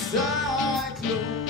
cyclone.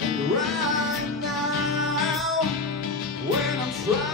And right now When I'm trying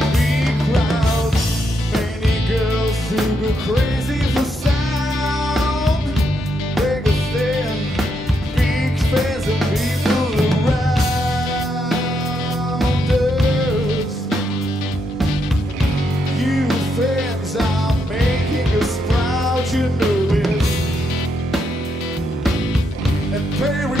pay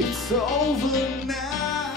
It's over now.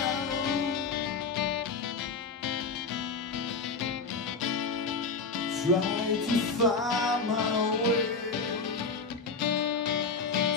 Try to find my way.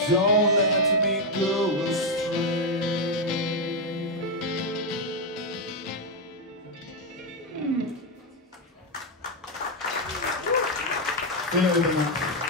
Don't let me go astray. Very much.